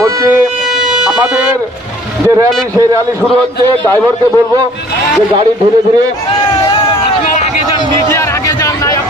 বলছি আমাদের যে র্যালি সেই র্যালি শুরু হচ্ছে। ড্রাইভারকে বলব যে গাড়ি ধীরে ধীরে।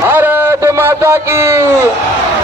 ভারত মাতা কি?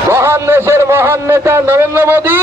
মহান দেশের মহান নেতা নরেন্দ্র মোদী।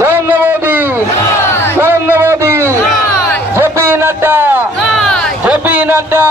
নরেন্দ্র মোদী। নরেন্দ্র মোদী। জেপি নাড্ডা। জেপি নাড্ডা।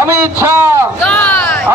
অমিত শাহ।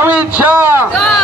অমিত শাহ।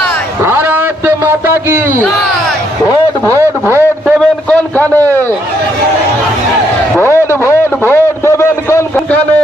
কি? ভোট ভোট ভোট দেবেন কোনখানে ভোট ভোট ভোট দেবেন কোনখানে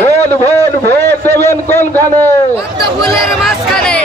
ভোট ভোট ভোট দেবেন কোনখানে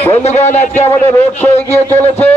বন্ধুগণ আজকে আমাদের রোড শো এগিয়ে চলেছে।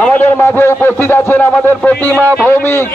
আমাদের মাঝে উপস্থিত আছেন আমাদের প্রতিমা ভৌমিক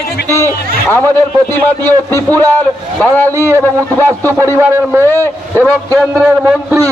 আমাদের প্রতিমা দিয়ে ত্রিপুরার বাঙালি এবং উদ্বাস্তু পরিবারের মেয়ে এবং কেন্দ্রের মন্ত্রী,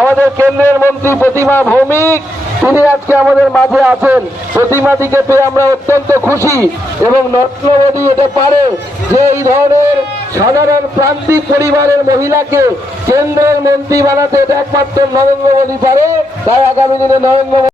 আমাদের কেন্দ্রের মন্ত্রী প্রতিমা ভৌমিক, তিনি আজকে আমাদের মাঝে আছেন। প্রতিমাটিকে পেয়ে আমরা অত্যন্ত খুশি এবং নরেন্দ্র এটা পারে যে এই ধরনের সাধারণ প্রান্তিক পরিবারের মহিলাকে কেন্দ্রের মন্ত্রী বানাতে এটা একমাত্র নরেন্দ্র মোদী পারে, তাই আগামী দিনে নরেন্দ্র মোদী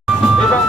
এবং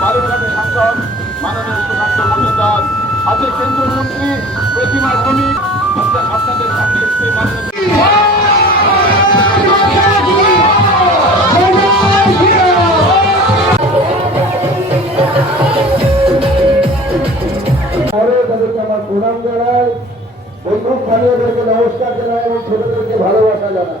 মাননীয় নমস্কার জানাই এবং ছোটদেরকে ভালোবাসা জানাই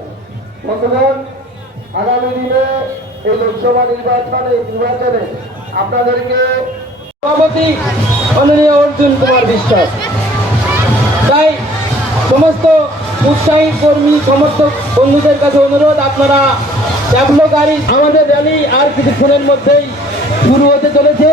বন্ধুগণ আগামী দিনে এই লোকসভা নির্বাচন নির্বাচনে আপনাদেরকে সভাপতি মাননীয় অর্জুন কুমার বিশ্বাস। তাই সমস্ত উৎসাহী কর্মী সমর্থক বন্ধুদের কাছে অনুরোধ, আপনারা গাড়ি আমাদের র্যালি আর কিছুক্ষণের মধ্যেই শুরু হতে চলেছে।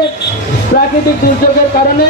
প্রাকৃতিক দুর্যোগের কারণে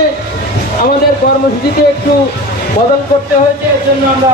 আমাদের কর্মসূচিতে একটু বদল করতে হয়েছে, এর জন্য আমরা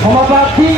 ক্ষমা প্রার্থী।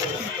Gracias.